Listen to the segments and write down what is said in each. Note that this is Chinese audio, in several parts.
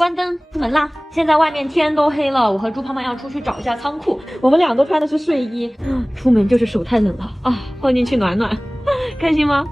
关灯，出门啦！现在外面天都黑了，我和猪胖胖要出去找一下仓库。我们俩都穿的是睡衣，出门就是手太冷了啊，放进去暖暖，开心吗？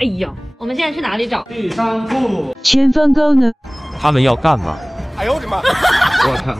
哎呀，我们现在去哪里找？第三库。前方高呢？他们要干嘛？哎呦 我的妈！我看，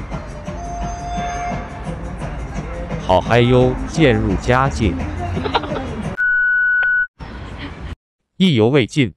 好嗨哟，渐入佳境，意犹未尽。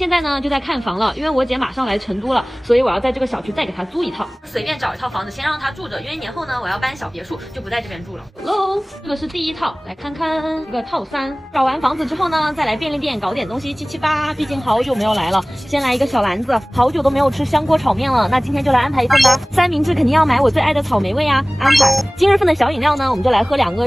现在呢就在看房了，因为我姐马上来成都了，所以我要在这个小区再给她租一套，随便找一套房子先让她住着，因为年后呢我要搬小别墅，就不在这边住了。喽，这个是第一套，来看看这个套三。找完房子之后呢，再来便利店搞点东西七七八，毕竟好久没有来了，先来一个小篮子，好久都没有吃香锅炒面了，那今天就来安排一份吧。三明治肯定要买我最爱的草莓味啊，安排。今日份的小饮料呢，我们就来喝两个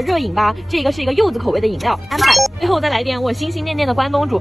热饮吧，这个是一个柚子口味的饮料，安排。最后再来点我心心念念的关东煮。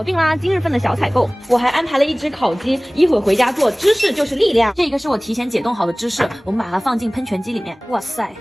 搞定啦！今日份的小采购，我还安排了一只烤鸡，一会儿回家做。芝士就是力量，这个是我提前解冻好的芝士，我们把它放进喷泉机里面。哇塞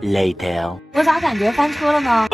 ！Later，我咋感觉翻车了呢？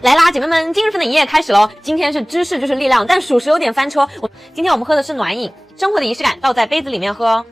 来啦，姐妹们，今日份的营业开始喽！今天是芝士就是力量，但属实有点翻车。我今天我们喝的是暖饮，生活的仪式感，倒在杯子里面喝。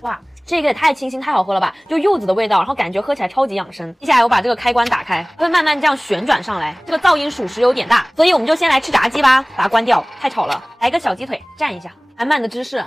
哇！这个也太清新太好喝了吧，就柚子的味道，然后感觉喝起来超级养生。接下来我把这个开关打开，会慢慢这样旋转上来，这个噪音属实有点大，所以我们就先来吃炸鸡吧，把它关掉，太吵了。来个小鸡腿蘸一下，满满的芝士，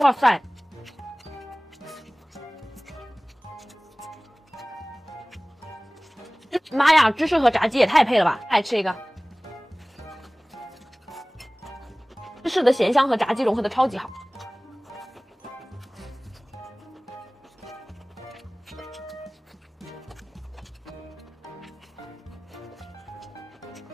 哇塞，妈呀，芝士和炸鸡也太配了吧！再吃一个，芝士的咸香和炸鸡融合的超级好。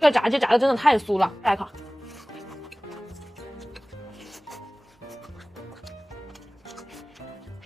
这炸鸡炸的真的太酥了，再来一口。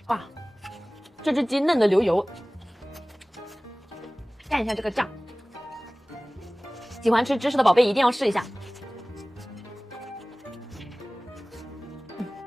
哇，这只鸡嫩的流油，蘸一下这个酱。喜欢吃芝士的宝贝一定要试一下，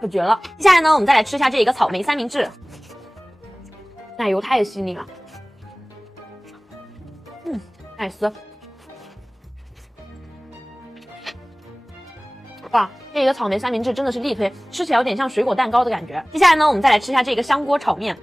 可绝了！接下来呢，我们再来吃一下这一个草莓三明治，奶油太细腻了，嗯，奶丝。哇，这个草莓三明治真的是力推，吃起来有点像水果蛋糕的感觉。接下来呢，我们再来吃一下这个香锅炒面，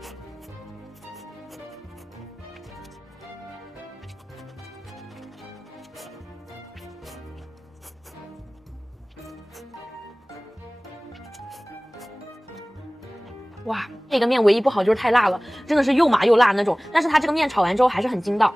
哇，这个面唯一不好就是太辣了，真的是又麻又辣那种。但是它这个面炒完之后还是很筋道。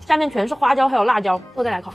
下面全是花椒还有辣椒，我再来口。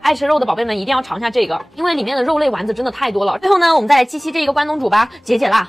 爱吃肉的宝贝们一定要尝一下这个，因为里面的肉类丸子真的太多了。最后呢，我们再来七七这一个关东煮吧，解解辣。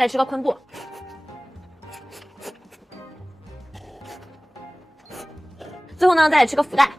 来吃个昆布。最后呢，再来吃个福袋，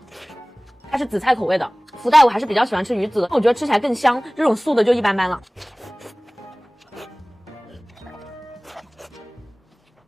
它是紫菜口味的福袋，我还是比较喜欢吃鱼子的，我觉得吃起来更香。这种素的就一般般了。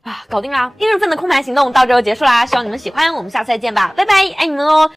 啊搞定啦！一日份的空盘行动到这就结束啦，希望你们喜欢，我们下次再见吧，拜拜，爱你们哦。